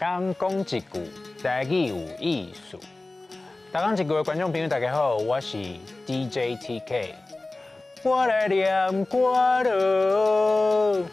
讲讲一句，台语有艺术。大讲一句的观众朋友，大家好，我是 DJ TK。我来念歌了。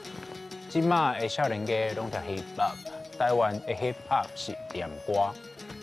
今麦的少年家拢读 hip hop，台湾的 hip hop 是念歌，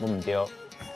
唔唔对。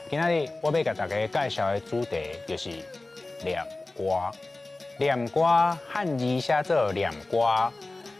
今日我要甲大家介绍的主题就是念歌。念歌汉字写作念歌，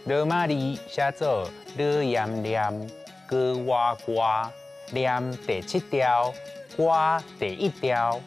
罗马字写作罗炎念。歌哇歌，念第七条，歌第一条。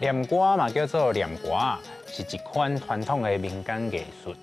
念歌嘛叫做念歌，是一款传统的民间艺术。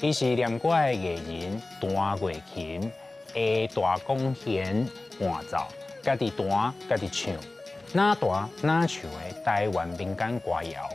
伊是念歌的艺人弹乐琴，会大弓弦伴奏，家己弹家己唱，哪弹哪唱的台湾民间歌谣。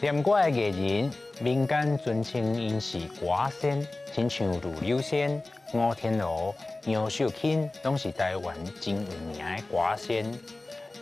念歌的艺人，民间尊称因是歌仙，亲像如柳仙。吴天罗、杨秀清拢是台湾真有名的歌仙。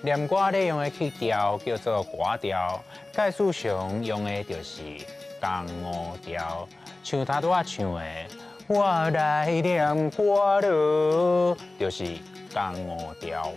念歌咧用的曲调叫做歌调，概述上用的就是江五调。像他拄啊唱的“我来念歌了”，就是江五调。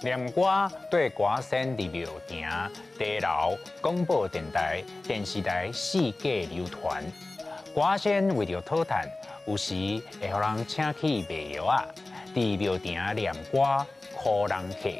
念歌对歌仙入庙行、地楼、广播电台、电视台四界流传。歌仙为了讨谈。有时会互人请去卖药啊，伫庙埕念歌，苦人客。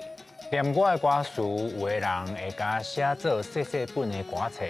念歌的歌词，有的人会甲写做细细本的歌册，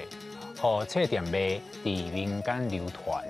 互册店卖，伫民间流传。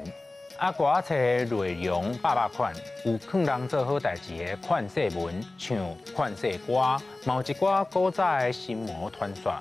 啊，歌册内容百百款，有劝人做好代志的劝世文，像劝世歌，某一寡古早的心魔传说，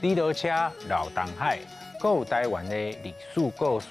李罗车、老东海，各有台湾的历史故事、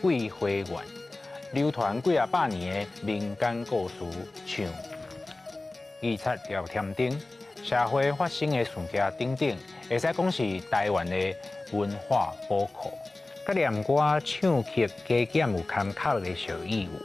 桂花园。流传几啊百年的民间故事，像预测聊天顶、社会发生的事件等等，会使讲是台湾的文化宝库。甲念歌唱曲加减有参考的小义务，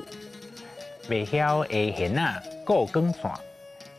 未晓下弦啊，过光线；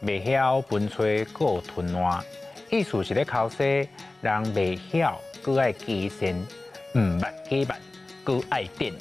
未晓分吹过吞烂。意思是咧考试，人未晓，搁爱加深，毋捌加捌，搁爱点。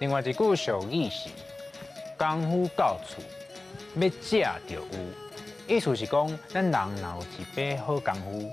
另外一句俗语是：功夫到厝，要食就有。意思是讲，咱人若有一把好功夫，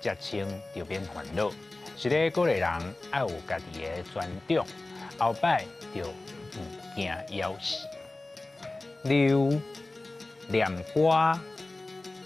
食清就免烦恼。是咧鼓励人爱有家己的专长，后摆就唔惊夭死。六念歌、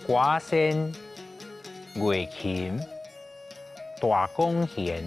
歌声、乐琴、大弓弦。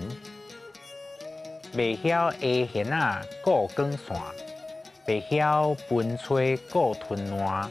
未晓下弦啊，过光线；未晓分吹过吞烂。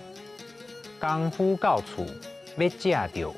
功夫到厝，要食就有。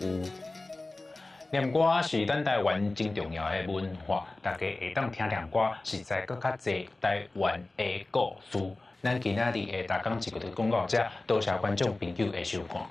念歌是咱台湾真重要诶文化，大家会当听念歌实在搁较侪。台湾诶故事咱今仔日会逐工一个伫广告遮，多谢观众朋友诶收看，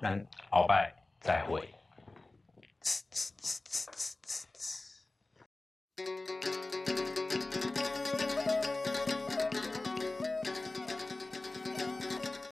咱后摆再会。